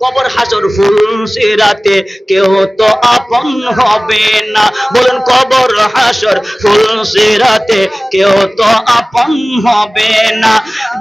কবর হাসর ফুল সিরাতে কেউ তো আপন হবে না। বলুন, কবর হাসর ফুল সিরাতে কেউ তো আপন হবে না।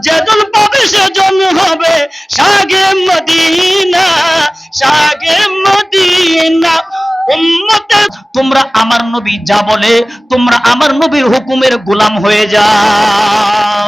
যেজন পাবে সেজন হবে, সাগে মদিনা সাগে মদিনা। উম্মতে, তোমরা আমার নবী যা বলে, তোমরা আমার নবীর হুকুমের গোলাম হয়ে যাও।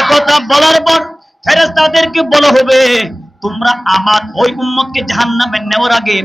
একথা বলার পর ফেরেস্তাদেরকে বলা হবে তোমরা আমার ওই উম্মতকে জাহান্নামে নেওয়ার আগে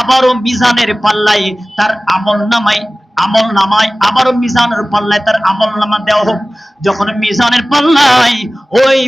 আবারও মিজানের পাল্লাই তার আমল নামাই আমল নামায়, আবারও মিজানের পাল্লায় তার আমল নামা দেওয়া হোক। যখন মিজানের পাল্লায় ওই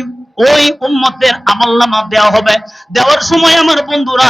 ওই উম্মতের আমল নামা দেওয়া হবে, দেওয়ার সময় আমার বন্ধুরা,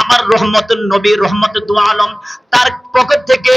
আমার রহমতুল নবী রহমতুল দু আলম, তার পকেট থেকে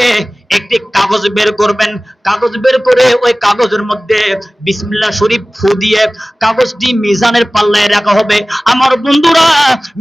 একটি কাগজ বের করবেন। কাগজ বের করে ওই কাগজের মধ্যে বিসমিল্লাহ শরীফ ফু দিয়ে কাগজটি মিজানের পাল্লায় রাখা হবে। আমার বন্ধুরা,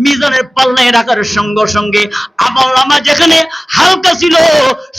মিজানের পাল্লায় রাখার সঙ্গে সঙ্গে আমল নামা যেখানে হালকা ছিল,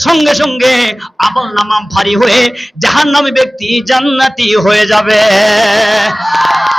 সঙ্গে সঙ্গে আমল নামা ভারী হয়ে জাহান্নামী ব্যক্তি জান্নাতি হয়ে যাবে।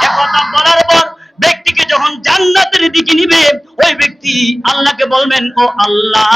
একথা বলার পর ব্যক্তিকে যখন জান্নাতের দিকে নিবে, ওই ব্যক্তি আল্লাহকে বলবেন, ও আল্লাহ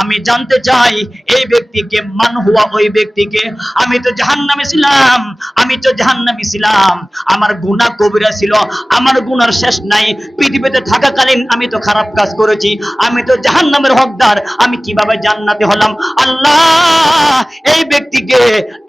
আমি জানতে চাই এই ব্যক্তিকে, মান হুয়া ওই ব্যক্তিকে। আমি তো জাহান্নামে ছিলাম, আমি তো জাহান্নামে ছিলাম। আমার গুনাহ কবিরা ছিল, আমার গুনার শেষ নাই। পৃথিবীতে থাকাকালীন আমি তো খারাপ কাজ করেছি, আমি তো জাহান্নামের হকদার। আমি কীভাবে জান্নাতে হলাম? আল্লাহ, এই ব্যক্তিকে,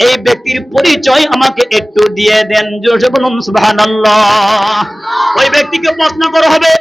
এই ব্যক্তির পরিচয় আমাকে একটু দিয়ে দেন। ওই ব্যক্তিকে প্রশ্ন করা হবে,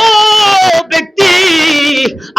ও ব্যক্তি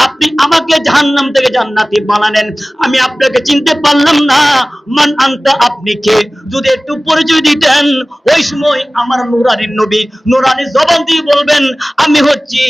আপনি আমাকে জাহান্নাম থেকে জান্নাতি বানালেন। আমি আপনাকে চিনতে পারলাম না। মান আনতা, আপনি কে? যদি একটু পরিচয় দিতেন। ওই সময় আমার নুরানির নবী নুরানি জবান দিয়ে বলবেন, আমি হচ্ছি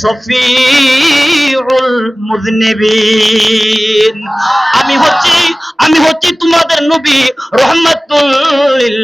শফিউল মুজনিবিন। আমি হচ্ছি আমি হচ্ছি তোমাদের নবী রহমাতুল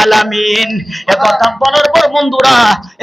আলামিন। একথা বলার পর বন্ধুরা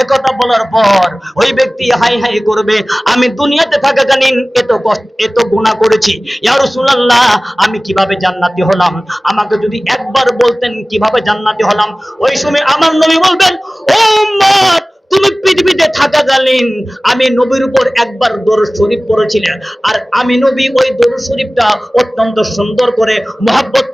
একথা বলার পর ওই ব্যক্তি হাই হাই করবে, আমি দুনিয়াতে থাকাকালীন এত কষ্ট, এত গুনাহ করেছি। ইয়া রাসূলুল্লাহ, আমি কীভাবে জান্নাতি হলাম? আমাকে যদি একবার বলতেন কীভাবে জান্নাতি হলাম? ওই সময় আমার নবী বলবেন ও উম্মত তুমি পৃথিবীতে থাকাকালীন আমি নবীর উপর একবার দরুদ শরীফ পড়েছিলেন আর আমি নবী ওই দরুদ শরীফটা অত্যন্ত সুন্দর করে, মহাব্বত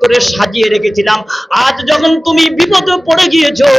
করে সাজিয়ে রেখেছিলাম। আজ যখন তুমি বিপদে পড়ে গিয়েছো,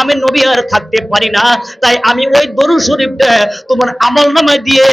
আমি নবী আর থাকতে পারি না। তাই আমি ওই দরুদ শরীফটা তোমার আমল নামায় দিয়ে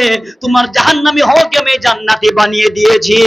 তোমার জাহান্নামী হওয়াকে আমি জান্নাতি বানিয়ে দিয়েছি।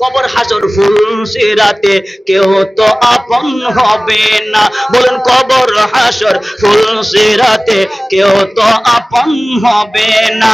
কবর হাসর ফুল সিরাতে কেউ তো আপন হবে না। বলুন, কবর হাসর ফুল সিরাতে কেউ তো আপন হবে না।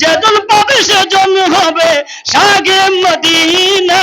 যেদুল পাবে সেজন হবে, সাগে মদিনা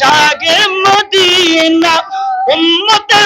সাগে মদিনা উম্মতে